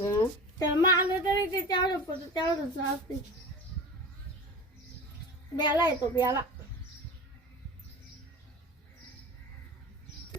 मागलं तरी ते तेवढं पडतं तेवढंच असते. ब्याला येतो ब्याला.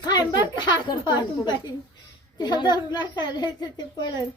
काय बघ काय त्या ते पडल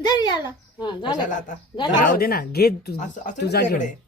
धर याला. हं, झालं. कशाला का? आता राहू दे ना घे तू असं- असं तुझा तुझ्याकडे. घेऊन.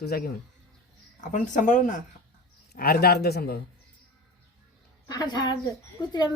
तुझा घेऊन. आपण सांभाळू ना. अर्धा अर्धा संभव आज आज कुत्र्या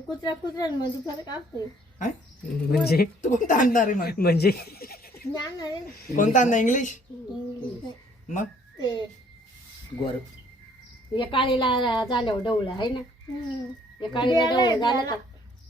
कुत्र्या कुत्र्यांमध्ये फरक असतोय. हाय? म्हणजे? तू कोणता आणणार आहे मग? म्हणजे? आहे कोणता आणणार? इंग्लिश. मग? ते गोर. या काळीला झाल्यावर डवळं आहे ना? हम्म. या काळीला आहे, डवळं झालं. का?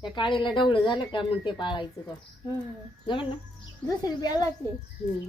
त्या काळीला डवळं झालं का मग ते पाळायचं का? हम्म. जमन ना दुसरी ब्यालाच आहे. हं.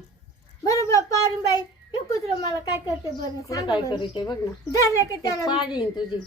बरं बा पारून बाई हे कुत्र मला काय करते बरं? तुला सांग काय बरं. करीत आहे बघ ना. धरले का ते त्याला? पाग येईन तुझी.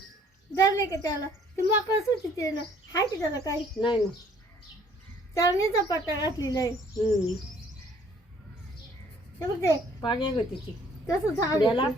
धरले का त्याला? ते मोकळच होती ते ना हाय की त्याला काही? नाही ना. निजा पट्टा घातलेला आहे. हं. ते बघ ते. पाग आहे गं तिची. तसं याला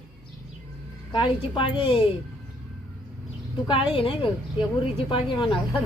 काळीची पागे तू काळी आहे नाही ग? या उरीची पागे म्हणा धर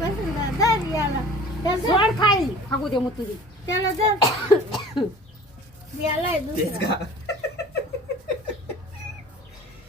कसं धर धर याला. त्याला धर. सोड खाई. हागू दे मग तुझी. त्याला धर याला आहे दुसरा.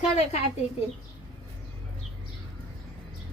खरं खाते ते.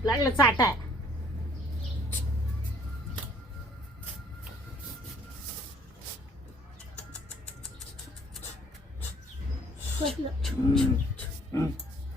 लागलं चाटा.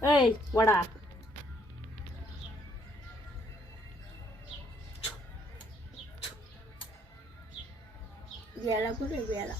ऐ वडा. याला कुठे याला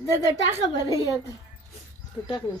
दगड टाका बरं एक. तू टाक ना.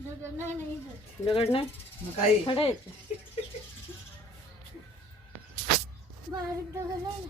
दगड नाही. दगड नाही? काय? खडे बारीक दगड नाही.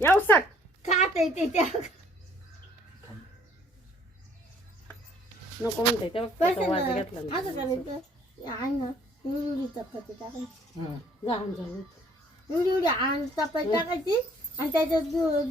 ना. खात आहे ते त्या नको म्हणते तेव्हा वाज घेतला ना. असं करायचं चपाती टाकायची. हं. जाऊन जाऊन एवढी एवढी आण चपाती टाकायची आणि त्याच्यात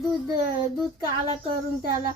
दूध दूध काला करून त्याला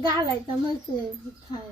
घालायचं मग ते खाय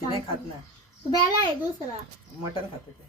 ते नाही खात ना. बेला आहे दुसरा. मटन खाते ते.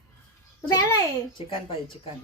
बेला आहे. चिकन पाहिजे चिकन.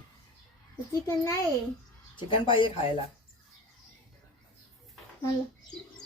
चिकन नाही. चिकन पाहिजे खायला.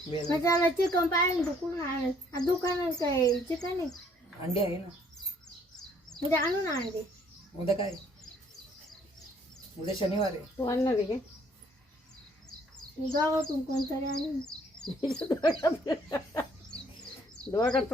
मग त्याला चिकन पाहिजे आणत दुकानात काय चिकन आहे? अंडे आहे ना. म्हणजे आणून आणते. उद्या काय? उद्या शनिवार आहे. तू आणणार आहे गावातून कोणतरी आणून तर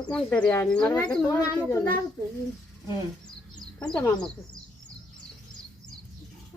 कोणतरी आणि मला नाही वाटलं तर तू मग आणखी आम्ही पण जण. दाखवतो. हं. कोणत्या मामाकडे? ए मामा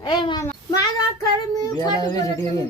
माझा खरं मी खोटं बोलत नाही.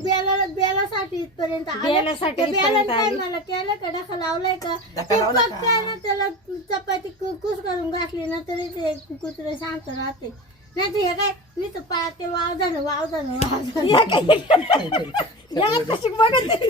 बेलासाठी इथपर्यंत आले. बेलासाठी त्या बेलाने इथपर्यंत काय आली. मला केलं का डखा लावलाय का ते लावला ना त्याला चपाती कुस करून घातली ना तरी ते कुत्रे शांत राहते नाही तर हे काय मी तर पाहते वाव झालं वाव झालं वाव झालं या कशी बघत आहे.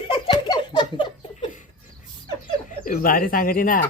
भारी सांगायची ना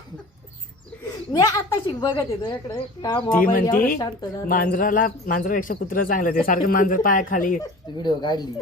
मी आता शिक बघत का ती मोबाईल एवढा शांत म्हणती झाला. मांजराला मांजरापेक्षा कुत्र चांगलं ते. सारखं मांजर पाया खाली. व्हिडिओ काढली.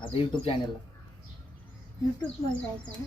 आता युट्यूब चॅनलला युट्यूबमध्ये जायचं ना.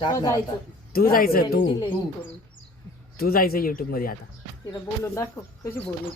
टाक ना जायचं. आता. तू जायचं तू. हे करून. तू जायचं युट्यूबमध्ये आता. तिला बोलून दाखव. कशी बोलू?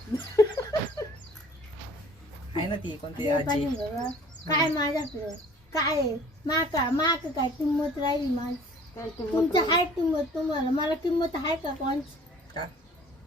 आहे ना ती कोणती देव आजी? पाहिजे बघा. काय माझ्याकडं? काय? माका माक काय किंमत राहिली माझी? काय तुमची आहे? किंमत तुम्हाला. मला किंमत आहे का कोणची? का?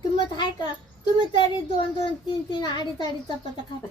किंमत आहे का? तुम्ही तरी दोन दोन तीन तीन अडीच अडीच चपात्या खाता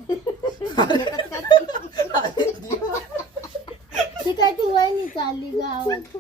ती काय ती वहिनी चालली गावात?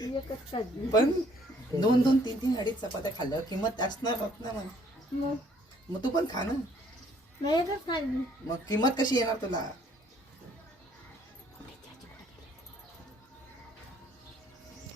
एकच काढली. पण दोन दोन तीन तीन अडीच चपात्या खाल्ल्यावर किंमत असणार ना मग. मग? मग तू पण खा ना. मग एकच खाल्ली. मग किंमत कशी येणार तुला?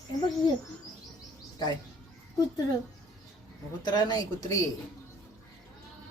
हे बघ हे. काय? कुत्र. कुत्रा नाही कुत्री.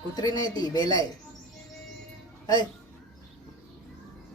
कुत्री नाही ती बेला आहे?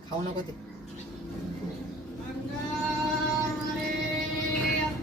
खाऊ नको ते.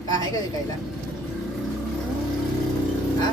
काय आहे का ते खायला हा?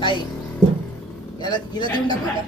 काय याला हिला देऊन टाकू का?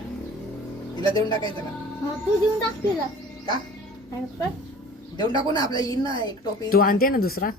हिला देऊन टाकायचं का? तू देऊन टाक तिला. का? आणि पण देऊन टाकू ना आपल्याला येईन ना एक टोपी. तू आणते ना दुसरा?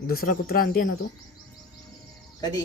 दुसरा कुत्रा आणते ना तू? कधी?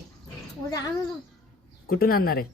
उद्या आणू ना. कुठून आणणार आहे?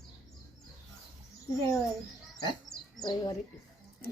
रविवारी. काय रविवारी.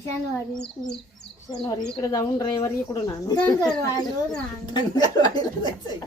शनिवारी इकडे शनिवारी इकडे जाऊन रविवारी इकडून आणू. धनगरवाडीवर आणू. अंगणवाडीला जायचंय.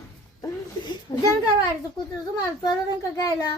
धनगरवाडीचं कुत्र तुम्हाला परवडेल का घ्यायला?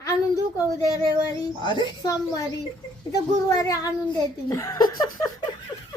आणून देऊ का उद्या रविवारी? अरे. सोमवारी. इथं गुरुवारी आणून देते मी.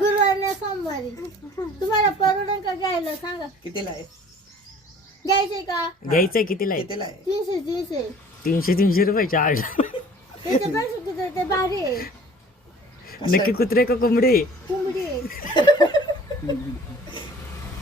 गुरुवारी नाही सोमवारी. तुम्हाला परवडेल का घ्यायला? सांगा. कितीला आहे? घ्यायचे का? घ्यायचंय कितीला आहे? कितीला आहे? तीनशे तीनशे. तीनशे तीनशे रुपये चार्ज ते भारी आहे. नक्की कुत्रे का कोंबडी? कोंबडी आहे.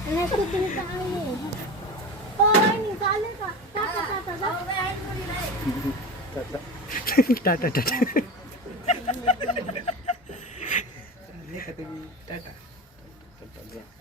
आणि कुत्री चांगली आहे ओ, वहिनी, चालेल का? टाका, टाका, टाका. टाटा टाटा नाही का तुम्ही टाटा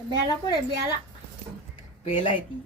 ब्याला कुठे? ब्याला पेला आहे ती.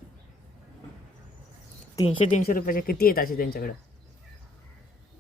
तीनशे तीनशे रुपयाचे किती आहेत असे त्यांच्याकडे?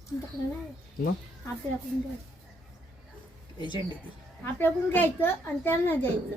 तुमच्याकडे नाही. मग? आपल्याकडून घ्यायचं एजंट आहे ती. आपल्याकडून घ्यायचं आणि त्यांना द्यायचं. हे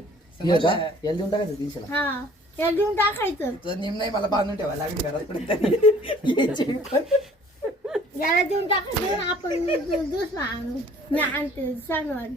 का? समजलं? याला देऊन टाकायचं तीनशेला? हा. त्याला देऊन टाकायचं. तुझं नेम नाही मला बांधून ठेवायला लागली घरात पण. याला देऊन टाकायचं आणि आपण दु- दुसरं आणू. मी आणते शनिवारी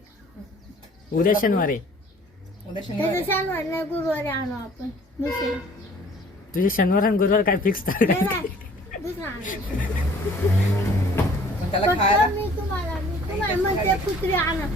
उद्या शनिवार आहे. उद्या शनिवार त्याचं आहे. शनिवारी नाही गुरुवारी आणू आपण. दुसरं. तुझे शनिवार आणि गुरुवार काय फिक्स तर नाही, काय नाही दुसरं आणू पण त्याला फक्त खायला मी तुम्हाला मी तुम्हाला म्हणते कुत्री आणा.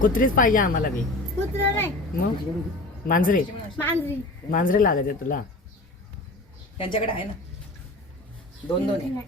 कुत्रीच पाहिजे आम्हाला बी. कुत्र नाही. मग? मांजरे. मांजरी. मांजरे लागत आहे तुला. त्यांच्याकडे आहे ना? दोन दोन आहे. नाही.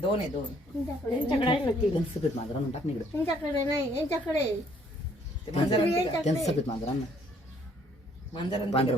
दोन आहे दोन. तुमच्याकडे त्यांच्याकडे आहे ना ती? त्यांचं सफेद मांजर आण ना, टाक ना इकडे. तुमच्याकडे नाही. यांच्याकडे आहे. ते मांजर आणते का? यांच्याकडे त्यांचं. सफेद मांजर आण ना. मांजर आणते पांढरं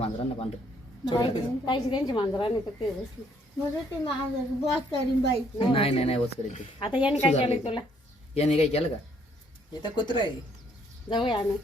त्यांची मांजराने तर ते बसली. मग ते मांजर बॉस करीन बाई. नाही नाही नाही वच करेल ते. आता याने काय तुला? याने काही केलं का? इथं कुत्र आहे. जाऊया आणू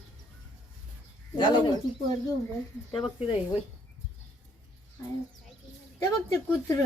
झालं वहिनीची पोर घेऊन बस. ते बघ तिथे ते बघ ते कुत्र.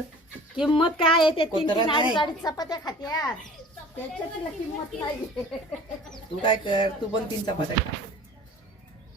किंमत काय आहे ते? तीन कुत्रा तीन नाही. अडीच अडीच चपात्या खात्या त्याच्यात तिला किंमत नाही तू काय कर तू पण तीन चपात्या खा.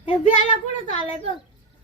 हे बियाला कुठं चाललंय बघ.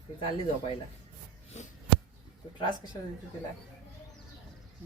ती चालली झोपायला तू त्रास कशाला देते तिला?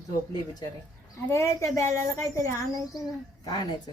झोपली बिचारी. अरे त्या ब्याला काहीतरी आणायचं ना. काय आणायचं?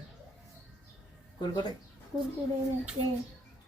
कुरकुरे? कुरकुरे नाही ते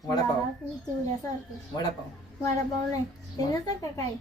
वडापाव. गावाकडे चिवड्यासारखं. वडापाव. वडापाव नाही. ते नसतं का काय?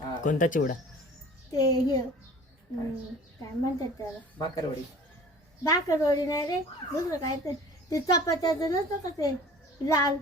हा, कोणता चिवडा? ते हे हम्म, काय म्हणतात त्याला? भाकरवडी. भाकरवडी नाही रे दुसरं काय ते? ते चपात्याचं नसतं का ते? लाल.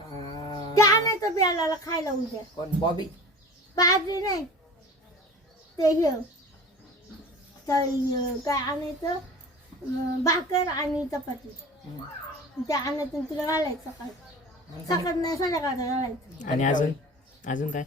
आ, ते आणायचं बियाला खायला उद्या. कोण? बॉबी? बाजरी नाही. ते हे. तर काय आणायचं? अं, भाकर आणि चपाती. हम्म. ते आणायचं आणि तिला घालायचं सकाळी. सकाळ नाही संध्याकाळचं घालायचं. आणि अजून? अजून काय?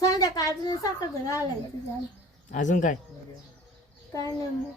संध्याकाळचं नाही सकाळचं घालायचं. अजून काय? काय नाही. मग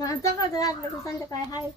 हा, सकाळचं घातलं की संध्याकाळी हाय